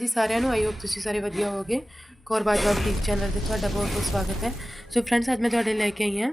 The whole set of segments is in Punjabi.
ਜੀ ਸਾਰਿਆਂ ਨੂੰ ਆਈ ਹੋਪ ਤੁਸੀਂ ਸਾਰੇ ਵਧੀਆ ਹੋਵੋਗੇ। ਕੌਰ ਬਾਜਵਾ ਬੁਟੀਕ ਚੈਨਲ ਤੇ ਤੁਹਾਡਾ ਬਹੁਤ ਬਹੁਤ ਸਵਾਗਤ ਹੈ। ਸੋ ਫਰੈਂਡਸ ਅੱਜ ਮੈਂ ਤੁਹਾਡੇ ਲੈ ਕੇ ਆਈ ਹਾਂ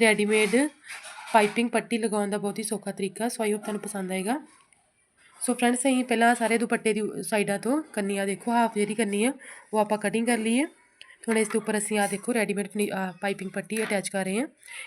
ਰੈਡੀਮੇਡ ਪਾਈਪਿੰਗ ਪੱਟੀ ਲਗਾਉਣ ਦਾ ਬਹੁਤ ਹੀ ਸੌਖਾ ਤਰੀਕਾ। ਸੋ ਆਈ ਹੋਪ ਤੁਹਾਨੂੰ ਪਸੰਦ ਆਏਗਾ। ਸੋ ਫਰੈਂਡਸ ਅਸੀਂ ਪਹਿਲਾਂ ਸਾਰੇ ਦੁਪੱਟੇ ਦੀ ਸਾਈਡਾਂ ਤੋਂ ਕੰਨੀ ਆ ਦੇਖੋ ਹਾਫ ਜਿਹੜੀ ਕੰਨੀ ਆ, ਉਹ ਆਪਾਂ ਕਟਿੰਗ ਕਰ ਲਈ ਹੈ ਹੁਣ ਇਸ ਦੇ ਉੱਪਰ ਅਸੀਂ ਆ ਦੇਖੋ ਰੈਡੀਮੇਡ ਪਾਈਪਿੰਗ ਪੱਟੀ ਅਟੈਚ ਕਰ ਰਹੇ ਹਾਂ।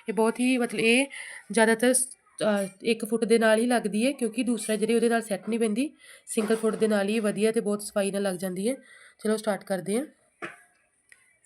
ਇਹ ਬਹੁਤ ਹੀ ਮਤਲਬ ਇਹ ਜ਼ਿਆਦਾਤਰ ਅ, ਇੱਕ ਫੁੱਟ ਦੇ ਨਾਲ ਹੀ ਲੱਗਦੀ ਹੈ ਕਿਉਂਕਿ ਦੂਸਰਾ ਜਿਹੜੀ ਉਹਦੇ ਨਾਲ ਸੈੱਟ ਨਹੀਂ ਪੈਂਦੀ ਸਿੰਗਲ ਫੁੱਟ ਦੇ ਨਾਲ ਹੀ ਵਧੀਆ ਤੇ ਬਹੁਤ ਸਫ਼ਾਈ ਨਾਲ ਲੱਗ ਜਾਂਦੀ ਹੈ ਚਲੋ ਸਟਾਰਟ ਕਰਦੇ ਹਾਂ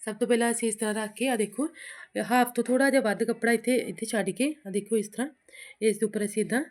ਸਭ ਤੋਂ ਪਹਿਲਾਂ ਅਸੀਂ ਇਸ ਤਰ੍ਹਾਂ ਰੱਖ ਕੇ ਆ ਦੇਖੋ ਹਾਫ ਤੋਂ ਥੋੜਾ ਜਿਹਾ ਵੱਧ ਕੱਪੜਾ ਇੱਥੇ ਇੱਥੇ ਛੱਡ ਕੇ ਆ ਦੇਖੋ ਇਸ ਤਰ੍ਹਾਂ ਇਸ ਦੇ ਉੱਪਰ ਅਸੀਂ ਇਦਾਂ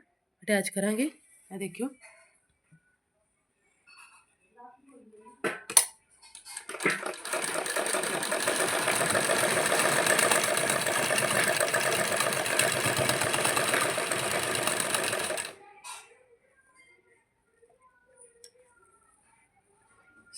ਅਟੈਚ ਕਰਾਂਗੇ। ਆ ਦੇਖਿਓ।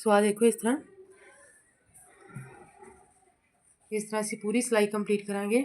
ਸੋ ਆ ਦੇਖੋ ਇਸ ਤਰ੍ਹਾਂ ਇਸ ਤਰ੍ਹਾਂ ਅਸੀਂ ਪੂਰੀ ਸਿਲਾਈ ਕੰਪਲੀਟ ਕਰਾਂਗੇ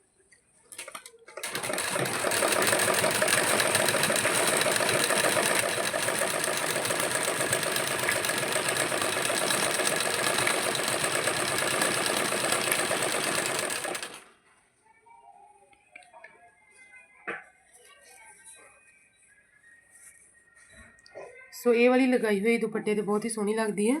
ਸੋ ਇਹ ਵਾਲੀ ਲਗਾਈ ਹੋਈ ਦੁਪੱਟੇ ਤੇ ਬਹੁਤ ਹੀ ਸੋਹਣੀ ਲੱਗਦੀ ਹੈ।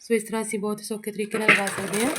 ਸੋ ਇਸ ਤਰ੍ਹਾਂ ਅਸੀਂ ਬਹੁਤ ਸੌਖੇ ਤਰੀਕੇ ਨਾਲ ਲਗਾ ਸਕਦੇ ਹਾਂ।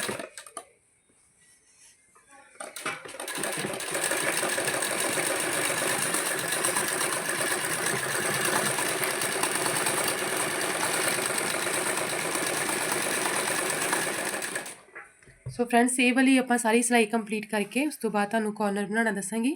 ਸੋ ਫਰੈਂਡਸ ਇਹ ਵਾਲੀ ਆਪਾਂ ਸਾਰੀ ਸਿਲਾਈ ਕੰਪਲੀਟ ਕਰਕੇ ਉਸ ਤੋਂ ਬਾਅਦ ਤੁਹਾਨੂੰ ਕਾਰਨਰ ਬਣਾਉਣਾ ਦੱਸਾਂਗੀ।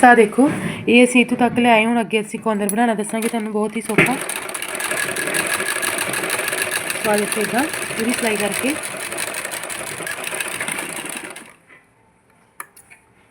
ਸਾ ਦੇਖੋ ਇਹ ਅਸੀਂ ਇੱਥੋਂ ਤੱਕ ਲਿਆਏ ਹੁਣ ਅੱਗੇ ਅਸੀਂ ਕਾਰਨਰ ਬਣਾਉਣਾ ਦੱਸਾਂਗੇ ਤੁਹਾਨੂੰ ਬਹੁਤ ਹੀ ਸੌਖਾ ਸਵਾਦ ਇੱਦਾਂ ਪੂਰੀ ਸਿਲਾਈ ਕਰਕੇ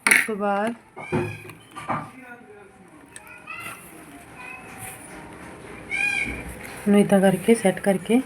ਉਸ ਤੋਂ ਬਾਅਦ ਨੂੰ ਇਦਾਂ ਕਰਕੇ ਸੈੱਟ ਕਰਕੇ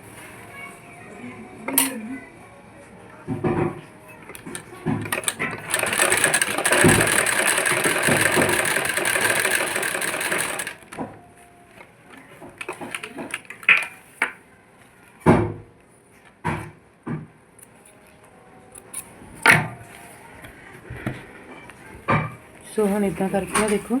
ਸੋ ਹੁਣ ਇਦਾਂ ਕਰਕੇ ਆ, ਦੇਖੋ।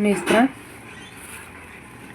ਮੈਂ ਇਸ ਤਰ੍ਹਾਂ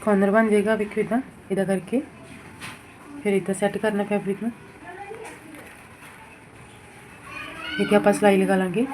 ਕਾਰਨਰ ਬਣ ਜਾਏਗਾ, ਵੇਖੋ ਇਦਾਂ ਇਦਾਂ ਕਰਕੇ। ਫਿਰ ਇਦਾਂ ਸੈੱਟ ਕਰਨਾ ਫੈਬਰਿਕ ਨੂੰ। ਇੱਥੇ ਆਪਾਂ ਸਿਲਾਈ ਲਗਾ ਲਾਂਗੇ।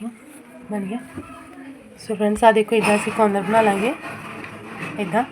ਸੋ ਆ ਦੇਖੋ, ਬਣ ਗਿਆ। ਸੋ ਫਰੈਂਡਸ ਆ ਦੇਖੋ ਇਦਾਂ ਅਸੀਂ ਕੋਰਨਰ ਬਣਾ ਲਾਂਗੇ। ਇਦਾਂ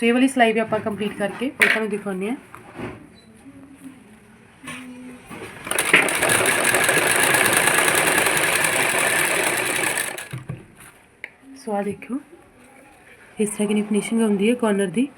ਸੋ ਇਹ ਵਾਲੀ ਸਿਲਾਈ ਵੀ ਆਪਾਂ ਕੰਪਲੀਟ ਕਰਕੇ ਫਿਰ ਤੁਹਾਨੂੰ ਦਿਖਾਉਂਦੇ ਆ ਸੋ ਆ ਦੇਖੋ, ਇਸ ਤਰ੍ਹਾਂ ਦੀ ਫਿਨਿਸ਼ਿੰਗ ਆਉਂਦੀ ਹੈ ਕੋਰਨਰ ਦੀ।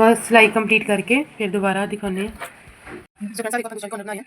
ਸੋ ਆਹ ਸਿਲਾਈ ਕੰਪਲੀਟ ਕਰਕੇ ਫਿਰ ਦੁਬਾਰਾ ਦਿਖਾਉਂਦੇ ਆ ਸੋ ਫਰੈਂਡਸ ਆ ਦੇਖੋ ਆਪਾਂ ਦੂਸਰਾ ਕਾਰਨਰ ਬਣਾਇਆ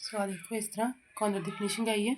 ਸੋ ਆ ਦੇਖੋ ਇਸ ਤਰ੍ਹਾਂ ਕਾਰਨਰ ਦੀ ਫਿਨਿਸ਼ਿੰਗ ਆਈ ਹੈ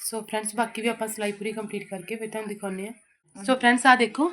ਸੋ ਫਰੈਂਡਸ ਬਾਕੀ ਵੀ ਆਪਾਂ ਸਿਲਾਈ ਪੂਰੀ ਕੰਪਲੀਟ ਕਰਕੇ ਫਿਰ ਤੁਹਾਨੂੰ ਦਿਖਾਉਂਦੇ ਆ ਸੋ ਫਰੈਂਡਸ ਆ ਦੇਖੋ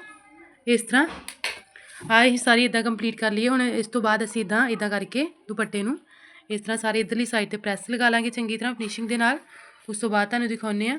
ਇਸ ਤਰ੍ਹਾਂ ਆ ਇਹ ਸਾਰੀ ਇਦਾਂ ਕੰਪਲੀਟ ਕਰ ਲਈਏ, ਹੁਣ ਇਸ ਤੋਂ ਬਾਅਦ ਅਸੀਂ ਇਦਾਂ ਇਦਾਂ ਕਰਕੇ ਦੁਪੱਟੇ ਨੂੰ ਇਸ ਤਰ੍ਹਾਂ ਸਾਰੇ ਇਧਰਲੀ ਸਾਈਡ ਤੇ ਪ੍ਰੈਸ ਲਗਾ ਲਾਂਗੇ ਚੰਗੀ ਤਰ੍ਹਾਂ ਫਿਨਿਸ਼ਿੰਗ ਦੇ ਨਾਲ। ਉਸ ਤੋਂ ਬਾਅਦ ਤੁਹਾਨੂੰ ਦਿਖਾਉਂਦੇ ਆ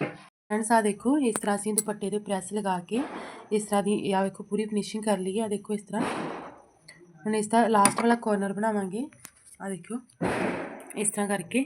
ਫਰੈਂਡਸ ਆ ਦੇਖੋ, ਇਸ ਤਰ੍ਹਾਂ ਅਸੀਂ ਦੁਪੱਟੇ ਤੇ ਪ੍ਰੈਸ ਲਗਾ ਕੇ ਇਸ ਤਰ੍ਹਾਂ ਦੀ ਆ ਵੇਖੋ, ਪੂਰੀ ਫਿਨਿਸ਼ਿੰਗ ਕਰ ਲਈ ਹੈ। ਆ ਦੇਖੋ ਇਸ ਤਰ੍ਹਾਂ। ਹੁਣ ਇਸ ਦਾ ਲਾਸਟ ਵਾਲਾ ਕੋਰਨਰ ਬਣਾਵਾਂਗੇ। ਆ ਦੇਖੋ, ਇਸ ਤਰ੍ਹਾਂ ਕਰਕੇ।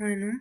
ਹੁਣ ਇਹਨੂੰ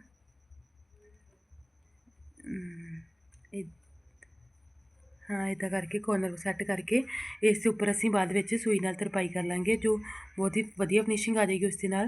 ਇਦਾਂ ਕਰਕੇ ਕੋਰਨਰ ਸੈੱਟ ਕਰਕੇ ਇਸ ਦੇ ਉੱਪਰ ਅਸੀਂ ਬਾਅਦ ਵਿੱਚ ਸੂਈ ਨਾਲ ਤਰਪਾਈ ਕਰ ਲਾਂਗੇ, ਜੋ ਬਹੁਤ ਹੀ ਵਧੀਆ ਫਿਨਿਸ਼ਿੰਗ ਆ ਜਾਏਗੀ ਉਸ ਦੇ ਨਾਲ।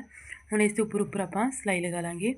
ਹੁਣ ਇਸ ਦੇ ਉੱਪਰ ਉੱਪਰ ਆਪਾਂ ਸਿਲਾਈ ਲਗਾ ਲਾਂਗੇ।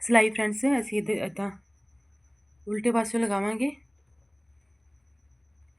ਸਿਲਾਈ ਫਰੈਂਡਸ ਅਸੀਂ ਇਹਦੇ ਇਦਾਂ ਉਲਟੇ ਪਾਸਿਓਂ ਲਗਾਵਾਂਗੇ,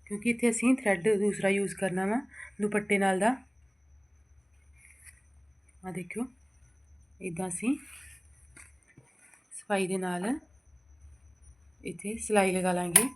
ਕਿਉਂਕਿ ਇੱਥੇ ਅਸੀਂ ਥ੍ਰੈਡ ਦੂਸਰਾ ਯੂਜ਼ ਕਰਨਾ ਵਾ, ਦੁਪੱਟੇ ਨਾਲ ਦਾ। ਆ ਦੇਖਿਓ ਇਦਾਂ ਅਸੀਂ ਸਫ਼ਾਈ ਦੇ ਨਾਲ ਇੱਥੇ ਸਿਲਾਈ ਲਗਾ ਲਾਂਗੇ।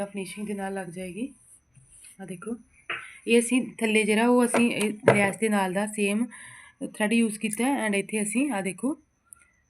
ਦਾ ਫਿਨਿਸ਼ਿੰਗ ਦੇ ਨਾਲ ਲੱਗ ਜਾਏਗੀ। ਆ ਦੇਖੋ। ਇਹ ਅਸੀਂ ਥੱਲੇ ਜਿਹੜਾ ਉਹ ਅਸੀਂ ਲੈਸ ਦੇ ਨਾਲ ਦਾ ਸੇਮ ਥਰੈਡ ਯੂਜ਼ ਕੀਤਾ ਐਂਡ ਇੱਥੇ ਅਸੀਂ ਆ ਦੇਖੋ,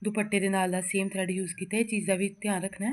ਦੁਪੱਟੇ ਦੇ ਨਾਲ ਦਾ ਸੇਮ ਥਰੈਡ ਯੂਜ਼ ਕੀਤਾ ਇਹ ਚੀਜ਼ ਦਾ ਵੀ ਧਿਆਨ ਰੱਖਣਾ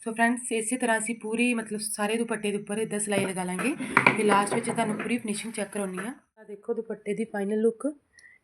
ਸੋ ਫਰੈਂਡਸ ਇਸੇ ਤਰ੍ਹਾਂ ਅਸੀਂ ਪੂਰੀ ਮਤਲਬ ਸਾਰੇ ਦੁਪੱਟੇ ਦੇ ਉੱਪਰ ਇਦਾਂ ਸਿਲਾਈ ਲਗਾ ਲਾਂਗੇ ਤੇ ਲਾਸਟ ਵਿੱਚ ਤੁਹਾਨੂੰ ਪੂਰੀ ਫਿਨਿਸ਼ਿੰਗ ਚੈੱਕ ਕਰਾਉਣੀ ਆ। ਆ ਦੇਖੋ ਦੁਪੱਟੇ ਦੀ ਫਾਈਨਲ ਲੁੱਕ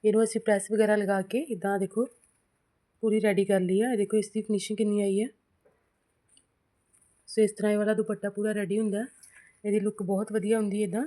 ਇਹਨੂੰ ਅਸੀਂ ਪ੍ਰੈਸ ਵਗੈਰਾ ਲਗਾ ਕੇ ਇਦਾਂ ਦੇਖੋ, ਪੂਰੀ ਰੈਡੀ ਕਰ ਲਈ ਆ। ਦੇਖੋ, ਇਸ ਦੀ ਫਿਨਿਸ਼ਿੰਗ ਕਿੰਨੀ ਆਈ ਹੈ। ਸੋ ਇਸ ਤਰ੍ਹਾਂ ਇਹ ਵਾਲਾ ਦੁਪੱਟਾ ਪੂਰਾ ਰੈਡੀ ਹੁੰਦਾ। ਇਹਦੀ ਲੁੱਕ ਬਹੁਤ ਵਧੀਆ ਹੁੰਦੀ ਹੈ ਇਦਾਂ।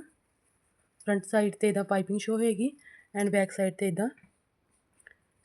ਫਰੰਟ ਸਾਈਡ ਤੇ ਇਦਾਂ ਪਾਈਪਿੰਗ ਸ਼ੋ ਹੋਏਗੀ ਐਂਡ ਬੈਕ ਸਾਈਡ ਤੇ ਇਦਾਂ।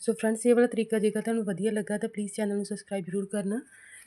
ਸੋ ਫਰੈਂਡਸ ਇਹ ਵਾਲਾ ਤਰੀਕਾ ਜੇਕਰ ਤੁਹਾਨੂੰ ਵਧੀਆ ਲੱਗਾ ਤਾਂ ਪਲੀਜ਼ ਚੈਨਲ ਨੂੰ ਸਬਸਕ੍ਰਾਈਬ ਜ਼ਰੂਰ ਕਰਨਾ।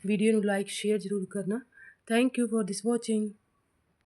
ਵੀਡੀਓ ਨੂੰ ਲਾਈਕ ਸ਼ੇਅਰ ਜ਼ਰੂਰ ਕਰਨਾ। Thank you for this watching